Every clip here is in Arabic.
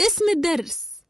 اسم الدرس.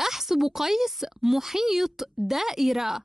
أحسب قيس محيط دائرة.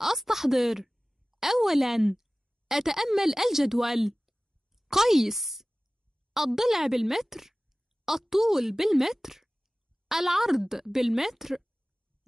أستحضر. أولاً أتأمل الجدول. قيس. الضلع بالمتر. الطول بالمتر. العرض بالمتر.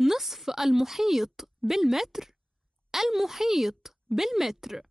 نصف المحيط بالمتر. المحيط بالمتر.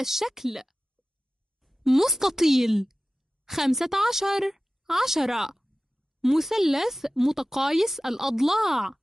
الشكل. مستطيل. خمسة عشر. عشرة. مثلث متقايس الأضلاع.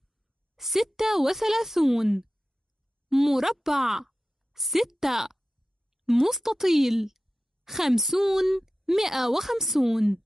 ستة وثلاثون. مربع. ستة. مستطيل. خمسون. مئة وخمسون.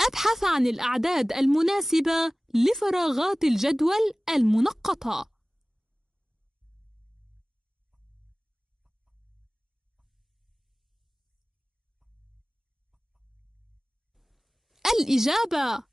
أبحث عن الأعداد المناسبة لفراغات الجدول المنقطة. الإجابة.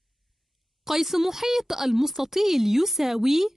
قيس محيط المستطيل يساوي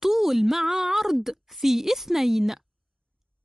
طول مع عرض في اثنين.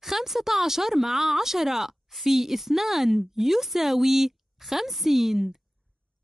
خمسة عشر مع عشرة في اثنان يساوي خمسين.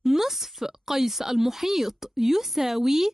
نصف قيس المحيط يساوي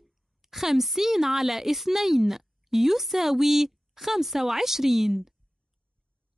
خمسين على اثنين يساوي خمسة وعشرين.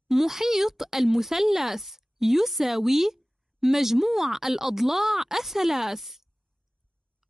محيط المثلث يساوي مجموع الأضلاع الثلاث.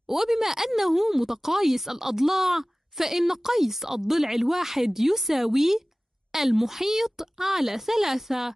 وبما أنه متقايس الأضلاع فإن قيس الضلع الواحد يساوي المحيط على ثلاثة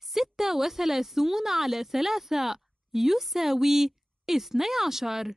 ستة وثلاثون على ثلاثة يساوي اثني عشر.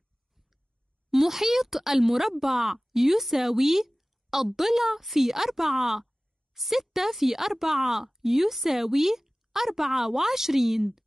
محيط المربع يساوي الضلع في أربعة ستة في أربعة يساوي أربعة وعشرين.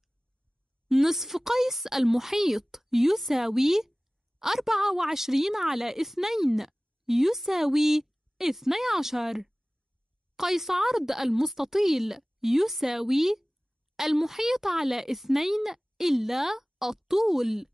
نصف قيس المحيط يساوي أربعة وعشرين على اثنين يساوي اثني عشر. قيس عرض المستطيل يساوي المحيط على اثنين إلا الطول.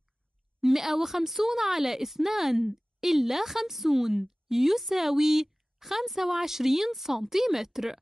مئة وخمسون على اثنان إلا خمسون يساوي خمسة وعشرين سنتيمتر.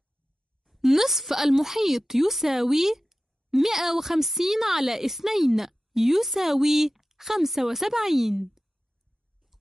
نصف المحيط يساوي مئة وخمسين على اثنين يساوي خمسة وسبعين.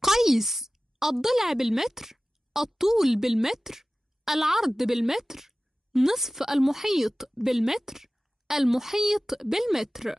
قيس الضلع بالمتر الطول بالمتر العرض بالمتر نصف المحيط بالمتر المحيط بالمتر.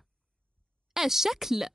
الشكل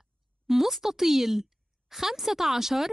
مستطيل خمسة عشر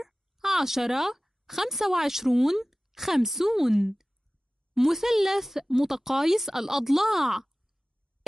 عشرة خمسة وعشرون خمسون. مثلث متقايس الأضلاع.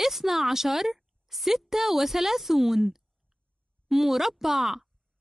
اثنى عشر ستة وثلاثون. مربع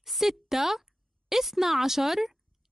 ستة اثنى عشر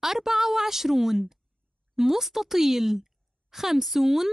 أربعة وعشرون. مستطيل خمسون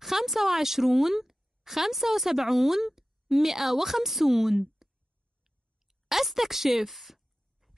خمسة وعشرون خمسة وسبعون مئة وخمسون. أستكشف.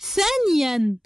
ثانياً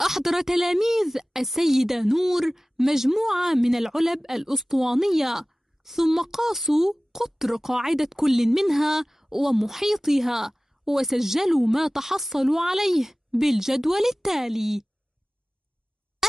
أحضر تلاميذ السيدة نور مجموعة من العلب الأسطوانية. ثم قاسوا قطر قاعدة كل منها ومحيطها وسجلوا ما تحصلوا عليه بالجدول التالي.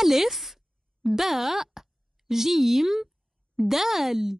ألف باء جيم دال.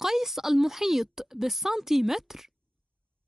قيس المحيط بالسنتيمتر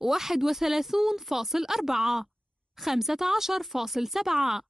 واحد وثلاثون فاصل أربعة خمسة عشر فاصل سبعة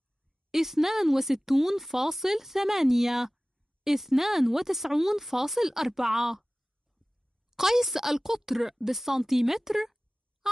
اثنان وستون فاصل ثمانية. اثنان وتسعون فاصل أربعة. قيس القطر بالسنتيمتر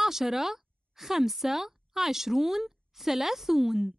عشرة خمسة عشرون ثلاثون.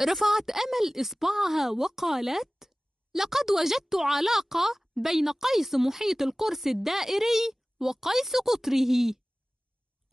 رفعت أمل إصبعها وقالت لقد وجدت علاقة بين قيس محيط القرص الدائري وقيس قطره.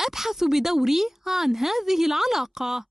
أبحث بدوري عن هذه العلاقة.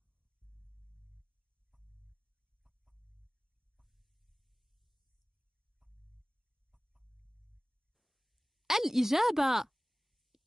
الإجابة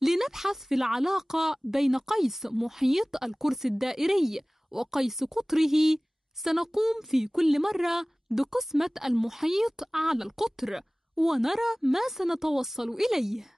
لنبحث في العلاقة بين قيس محيط القرص الدائري وقيس قطره. سنقوم في كل مرة بقسمة المحيط على القطر ونرى ما سنتوصل إليه.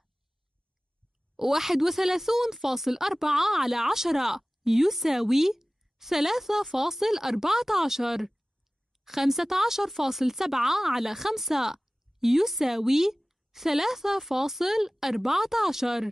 واحد وثلاثون فاصل أربعة على عشرة يساوي ثلاثة فاصل أربعة عشر. خمسة عشر فاصل سبعة على خمسة يساوي ثلاثة فاصل أربعة عشر.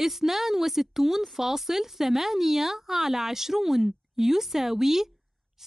اثنان وستون فاصل ثمانية على عشرون يساوي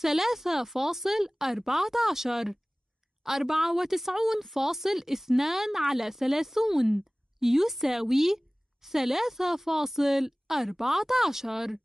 ثلاثة فاصل أربعة عشر. أربعة وتسعون فاصل اثنان على ثلاثون يساوي ثلاثة فاصل أربعة عشر.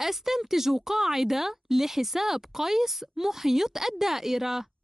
أستنتج قاعدة لحساب قيس محيط الدائرة.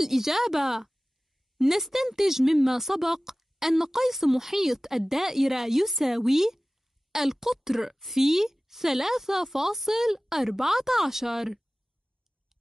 الإجابة. نستنتج مما سبق أن قيس محيط الدائرة يساوي القطر في ثلاثة فاصل أربعة عشر.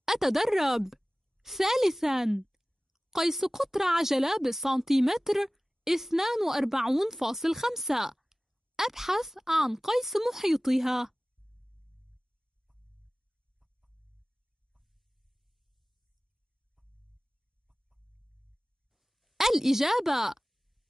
أتدرب. ثالثاً قيس قطر عجلة بالسنتيمتر اثنان وأربعون فاصل خمسة. أبحث عن قيس محيطها. الإجابة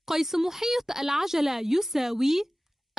قيس محيط العجلة يساوي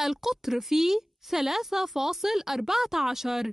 القطر في ثلاثة فاصل أربعة عشر.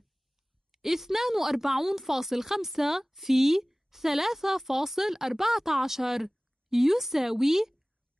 اثنان وأربعون فاصل خمسة في ثلاثة فاصل أربعة عشر يساوي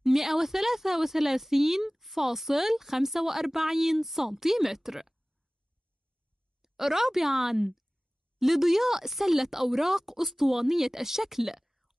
مئة وثلاثة وثلاثين فاصل خمسة وأربعين سنتيمتر. رابعاً لضياء سلة أوراق أسطوانية الشكل.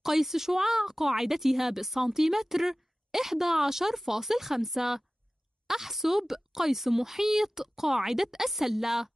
قيس شعاع قاعدتها بالسنتيمتر 11.5 أحسب قيس محيط قاعدة السلة.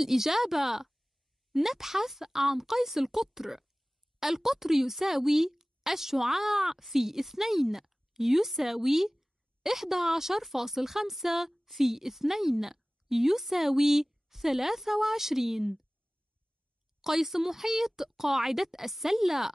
الإجابة نبحث عن قيس القطر. القطر يساوي الشعاع في اثنين يساوي إحدى عشر فاصل خمسة في اثنين يساوي ثلاثة وعشرين. قيس محيط قاعدة السلة.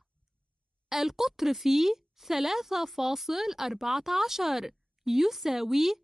القطر في ثلاثة فاصل أربعة عشر يساوي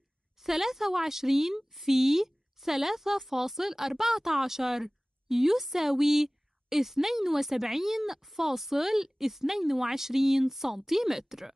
ثلاثة وعشرين في ثلاثة فاصل أربعة عشر يساوي اثنين وسبعين فاصل اثنين وعشرين سنتيمتر.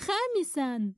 خامساً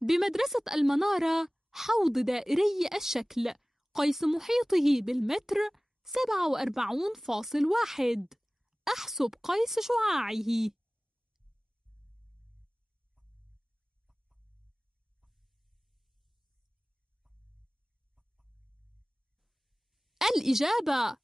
بمدرسة المنارة حوض دائري الشكل قيس محيطه بالمتر سبعة وأربعون فاصل واحد. أحسب قيس شعاعه. الإجابة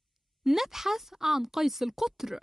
نبحث عن قيس القطر.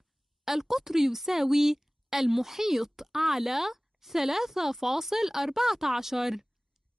القطر يساوي المحيط على ثلاثة فاصل أربعة عشر.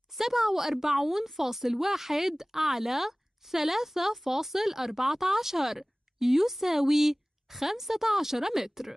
سبعة وأربعون فاصل واحد على ثلاثة فاصل أربعة عشر. يساوي خمسة عشر متر.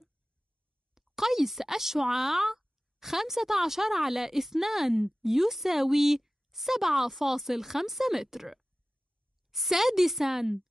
قيس الشعاع خمسة عشر على اثنان يساوي سبعة فاصل خمسة متر. سادساً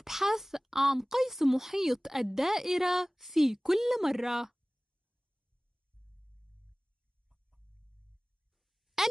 أبحث عن قيس محيط الدائرة في كل مرة.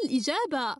الإجابة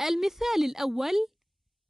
المثال الأول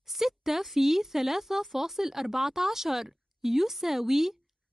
ستة في ثلاثة فاصل أربعة عشر يساوي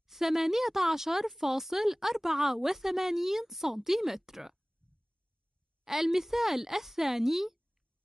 ثمانية عشر فاصل أربعة وثمانين سنتيمتر. المثال الثاني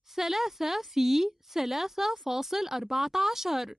ثلاثة في ثلاثة فاصل أربعة عشر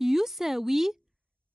يساوي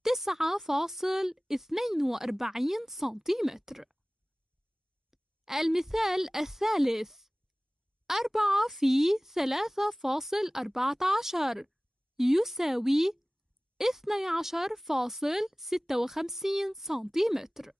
تسعة فاصل اثنين وأربعين سنتيمتر. المثال الثالث أربعة في ثلاثة فاصل أربعة عشر. يساوي اثني عشر فاصل ستة وخمسين سنتيمتر.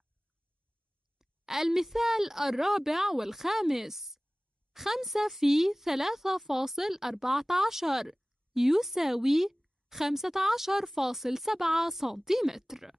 المثال الرابع والخامس. خمسة في ثلاثة فاصل أربعة عشر. يساوي خمسة عشر فاصل سبعة سنتيمتر.